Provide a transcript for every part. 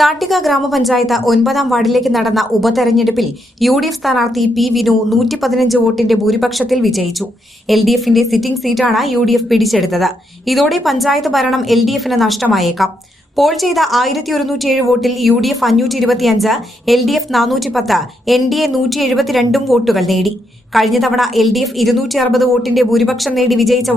നാട്ടിക ഗ്രാമപഞ്ചായത്ത് ഒൻപതാം വാർഡിലേക്ക് നടന്ന ഉപതെരഞ്ഞെടുപ്പിൽ യു ഡി എഫ് സ്ഥാനാർത്ഥി പി വിനു നൂറ്റി പതിനഞ്ച് വോട്ടിന്റെ ഭൂരിപക്ഷത്തിൽ വിജയിച്ചു. എൽ ഡി എഫിന്റെ സിറ്റിംഗ് സീറ്റാണ് യു ഡി എഫ് പിടിച്ചെടുത്തത്. ഇതോടെ പഞ്ചായത്ത് ഭരണം എൽ ഡി എഫിന് നഷ്ടമായേക്കാം. പോൾ ചെയ്ത ആയിരത്തി ഒരുന്നൂറ്റി ഏഴ് വോട്ടിൽ യു ഡി എഫ് അഞ്ഞൂറ്റി ഇരുപത്തിയഞ്ച് എൽ ഡി എഫ് നാനൂറ്റി പത്ത് എൻ ഡി എ നൂറ്റി എഴുപത്തിരണ്ടും വോട്ടുകൾ നേടി. കഴിഞ്ഞ തവണ എൽ ഡി എഫ് ഇരുന്നൂറ്റി അറുപത് വോട്ടിന്റെ ഭൂരിപക്ഷം നേടി വിജയിച്ച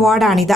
വാർഡാണിത്.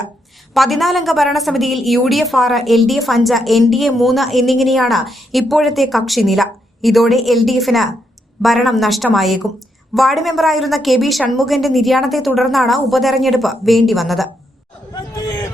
പതിനാലംഗ ഭരണസമിതിയിൽ യു ഡി എഫ് ആറ് എൽ ഡി എഫ് അഞ്ച് എൻ ഡി എ മൂന്ന് എന്നിങ്ങനെയാണ് ഇപ്പോഴത്തെ കക്ഷി നില. ഇതോടെ എൽ ഡി എഫിന് ഭരണം നഷ്ടമായേക്കും. വാർഡ് മെമ്പറായിരുന്ന കെ ബി ഷൺമുഖന്റെ നിര്യാണത്തെ തുടർന്നാണ് ഉപതെരഞ്ഞെടുപ്പ് വേണ്ടിവന്നത്.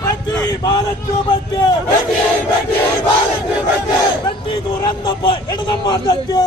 പറ്റി ബാലറ്റ് പറ്റി പറ്റി പറ്റി ബാലറ്റ് പറ്റി പറ്റി തുറന്നപ്പോ ഇടതന്മാർ തെറ്റ്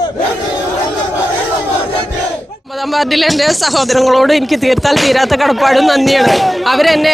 ഒമ്പതാം വാർഡിലെ എന്റെ സഹോദരങ്ങളോട് എനിക്ക് തീർത്താൽ തീരാത്ത കടപ്പാടും നന്ദിയാണ്. അവരെന്നെ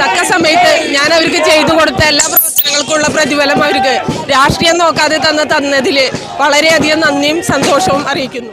തക്ക സമയത്ത് ഞാൻ അവർക്ക് ചെയ്തു കൊടുത്ത എല്ലാ പ്രവർത്തനങ്ങൾക്കുള്ള പ്രതിഫലം അവർക്ക് രാഷ്ട്രീയം നോക്കാതെ തന്ന തന്നതിൽ വളരെയധികം നന്ദിയും സന്തോഷവും അറിയിക്കുന്നു.